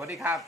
วัสดีครับ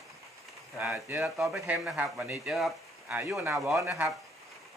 อ่าเจอกับตัวไปเทมนะครับ วันนี้เจอกับอายุนาวอนนะครับ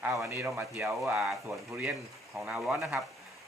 อ่าวันนี้เรามาเที่ยวอ่าสวนทุเรียนของนาวอนนะครับ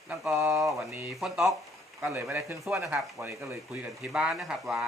แล้วก็วันนี้ฝนตกก็เลยไม่ได้ขึ้นสวนนะครับ วันนี้ก็เลยคุยกันที่บ้านนะครับว่า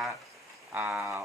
อ่า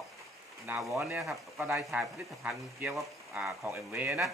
นาวอนเนี่ยครับก็ได้ใช้ผลิตภัณฑ์เกี่ยวกับอ่าของเอ็มเวนะ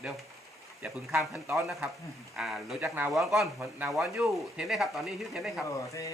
เดี๋ยวอย่าพึ่งข้ามขั้นตอนนะครับ อ่ารู้จักนาวอนก่อน นาวอนอยู่เทนได้ครับ ตอนนี้ชื่อเทนได้ครับโอ้ที่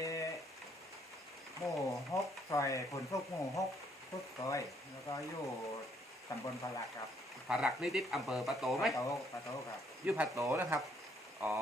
หมู่หกซอยผลทุกหมู่หกทุกซอย แล้วก็อยู่ตำบลพลักครับผารักนิติดอำเภอปะโตไหมปะโตปะโตครับ อยุพัดโตนะครับ อ๋อ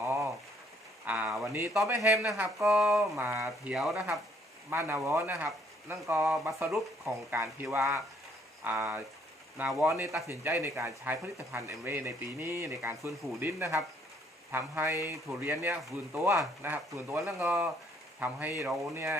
อ่า วันนี้ต้อมไม่เฮมนะครับ ก็มาเที่ยวนะครับบ้านนาวอนนะครับ นั่นก็บัสรุปของการที่ว่า อ่านาวอนนี่ตัดสินใจในการใช้ผลิตภัณฑ์เอ็มเวในปีนี้ในการฟื้นฟูดินนะครับทำให้ทุเรียนเนี่ยฟื้นตัวนะครับฟื้นตัวแล้วก็ทำให้เราเนี่ย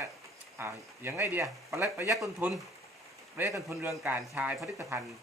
อ่ายังไงเดียประหยัดประหยัดต้นทุนประหยัดต้นทุนเรื่องการใช้ผลิตภัณฑ์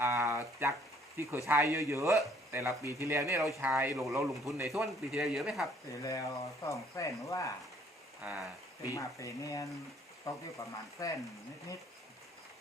อ่าจากที่เคยใช้เยอะๆ แต่ละปีที่แล้วเนี่ยเราใช้ลงเราลงทุนในส่วนปีที่แล้วเยอะไหมครับปีแล้วต้องแส้นว่า อ่าถึปีงมาปีเนี้ยตกอยู่ประมาณแส้นนิด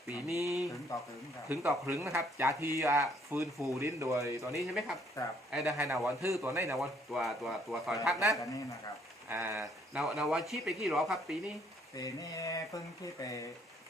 ปีนี้ ๆถึงต่อถึงครับถึงต่อครึ่งนะครับจากที่อ่าฟื้นฟูดินโดยตัวนี้ใช่ไหมครับครับไอ้ดาไฮนาวอนทื่อตัวไหนนาวอนตัวตัวตัวซอยพัดนะ ตอนนี้นะครับอ่านาวานาวอนชีพไปกี่รอบครับปีนี้ ปีนี้เพิ่งที่ไป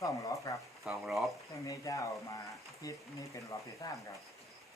สองรอบครับสองรอบช่วงนี้จะเอามาคิดนี่เป็นรอบที่สามครับ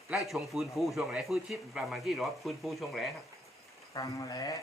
และช่วงฟื้นฟูช่วงไหนฟื้นชีพประมาณกี่รอบฟื้นฟูช่วงไหนครับครั้งแรก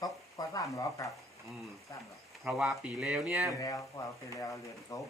ตกก็สามรอบครับอืมสามรอบเพราะว่าปีแล้วเนี่ยปีแล้วพอเอาปีแล้วเรียนโต๊ะ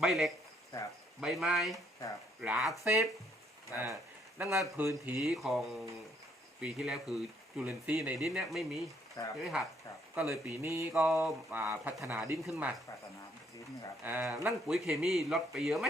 ใบเหล็กครับใบไม้ครับหลาอักเสบอ่านั่นก็พื้นที่ของปีที่แล้วคือจุลินทรีย์ในดินเนี่ยไม่มี ครับใช่ไหมครับ ครับก็เลยปีนี้ก็อ่าพัฒนาดินขึ้นมาพัฒนาดินครับอ่านั่งปุ๋ยเคมีลดไปเยอะไหม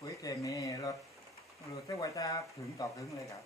ปุ๋ยเคมีรถรู้สึกว่าจะถึงต่อถึงเลยครับ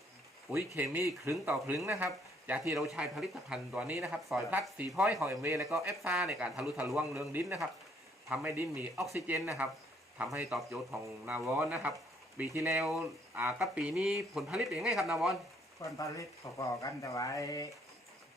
ปุ๋ยเคมีครึ่งต่อครึ่งนะครับจากที่เราใช้ผลิตภัณฑ์ตัวนี้นะครับซอยพลัดสีพ้อยของเอ็มเวแล้วก็เอฟซ่าในการทะลุทะลวงเรื่องดินนะครับทำให้ดินมีออกซิเจนนะครับทำให้ตอบโจทย์ของนาวอนนะครับ ปีที่แล้วอ่ากับปีนี้ผลผลิตเป็นยังไงครับนาวอนผลผลิตพอๆกันแต่ว่าไอ้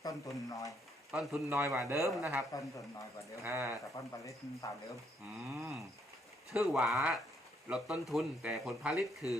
ต้นทุนน้อย ต้นทุนน้อยกว่าเดิมนะครับ ต้นทุนน้อยกว่าเดิมอ่า แต่ผลผลิตตามเดิมอืมชื่อว่าลดต้นทุน แต่ผลผลิตคือ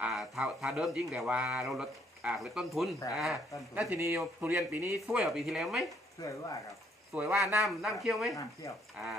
อ่าถ้าถ้าเดิมจริงแต่ว่าเราลดอ่าลดต้นทุนครับอ่าต้นทุนแล้วทีนี้ทุเรียนปีนี้สวยกว่าปีที่แล้วไหมเชื่อว่าครับสวยว่าน้ำน้ำเคี่ยวไหมน้ำเที่ยวอ่า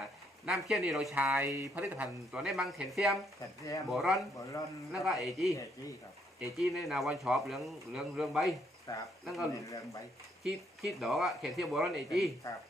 น้ำเคี่ยวนี่เราใช้ผลิตภัณฑ์ตัวนี้บังแคลเซียมแคลเซียมโบรอน โบรอนแล้วก็เอจีเอจีครับ เอจีในนาวันชอบเรื่องเรื่องเรื่องใบ ครับแล้วก็ในเรื่องใบคิดคิดดอกอะแคลเซียมโบรอนเอจีครับ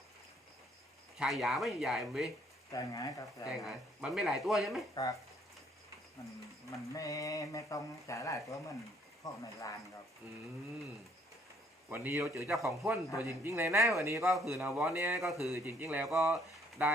ใช้ยาไหมยาเอ็มวีใจง่ายครับแก้ไงมันไม่หลายตัวใช่ไหมครับ มันมันไม่ไม่ต้องจ่ายหลายตัวเหมือนพวกในร้านครับ อืมวันนี้เราเจอเจ้าของพ่นตัวจริงๆเลยนะวันนี้ก็คือ นาวอนเนี่ยก็คือจริง ๆ แล้วก็ได้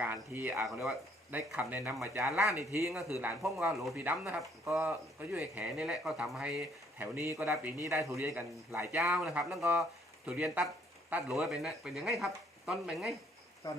การที่อ่าเขาเรียกว่า ได้คำแนะนำมาจากร้านอีกทีก็คือร้านพ่มก็โหลพีดำนะครับ ก็ก็อยู่ในแขนนี่แหละก็ทำให้แถวนี้ก็ได้ปีนี้ได้ทุเรียนกันหลายเจ้านะครับแล้วก็ทุเรียนตัดตัดโหลเป็นเป็นยังไงครับต้นเป็นไงต้น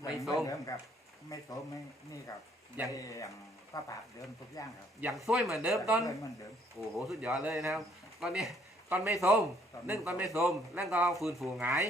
ไม่ยังส้มเดิมครับ ไม่โสมไม่นี่ครับยังได้อย่างก็ปราบเดิมทุกอย่างครับ อย่างสวยเหมือนเดิมต้นเหมือนเดิมโอ้โหสุดยอดเลยนะครับตอนนี้ต้นไม่โสมต้นไม่นึ่งต้นไม่โสมแล้วก็ฟื้นฟูหงาย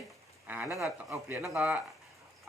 อ่าแล้วก็เอาเปลี่ยนแล้วก็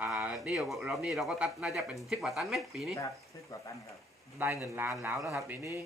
อ่านี่รอบนี้เราก็ตัดน่าจะเป็นสิบกว่าตันไหมปีนี้ ครับสิบกว่าตันครับได้เงินล้านแล้วนะครับปีนี้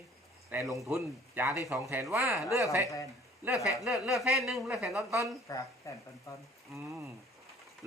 แต่ลงทุนจานที่สองแสนว่าเลือกแสนสงนเลือกแสนเลือกเลือกแสนหนึ่งเลือกแสนต้นต้นครับแสนต้นต้นๆอืม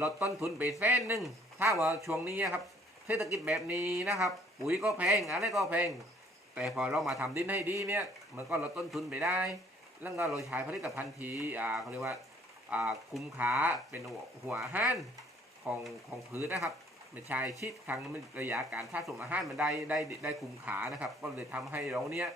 ลดต้นทุนไปแสนหนึ่งถ้าว่าช่วงนี้ครับเศรษฐกิจแบบนี้นะครับ ปุ๋ยก็แพงอะไรก็แพง แต่พอเรามาทำดินให้ดีเนี่ย มันก็ลดต้นทุนไปได้ แล้วก็เราใช้ผลิตภัณฑ์ที่อ่าเขาเรียกว่าอ่าคุ้มค่าเป็นหัวอาหาร ของของพืชนะครับไม่ใช่ชิดทางระยะการสะสมอาหารมันได้ได้ได้คุ้มค่านะครับ ก็เลยทำให้เราเนี่ย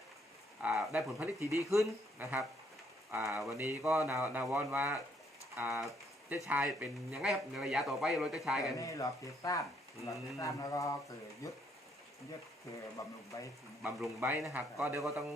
อ่าได้ผลผลิตที่ดีขึ้นนะครับอ่าวันนี้ก็นานาวอนว่าอ่าจะใช้เป็นยังไงครับในระยะต่อไปเราจะใช้กันอันนี่หลอดที่สามอืมหลอดที่สามแล้วก็คือยุดยุดคือบำรุงใบบำรุงใบนะครับ ก็เดี๋ยวก็ต้อง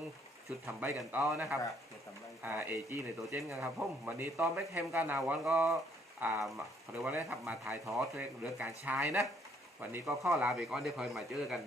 ชุดทำใบกันต่อนะครับจะทำใบอ่าเอจีในตัวเจนกันครับผมวันนี้ตอนแบ็คแฮมกับนาวอนก็อ่ามา เขาเรียกว่าได้ทำมาถ่ายทอดเรื่องการใช้นะ วันนี้ก็ข้อลาไปก่อนเดี๋ยวคอยมาเจอกัน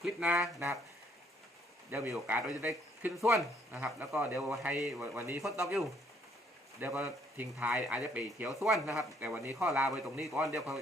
คลิปหน้านะครับเดี๋ยวมีโอกาสเราจะได้ขึ้นส่วนนะครับ แล้วก็เดี๋ยวให้วันวันนี้ฝนตกอยู่เดี๋ยวก็ทิ้งท้ายอาจจะไปเที่ยวส่วนนะครับ แต่วันนี้ข้อลาไปตรงนี้ก่อนเดี๋ยวคอย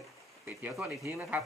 ไปเที่ยวส่วนอีกทีนะครับ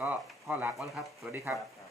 ก็ข้อลักวันครับสวัสดีครับ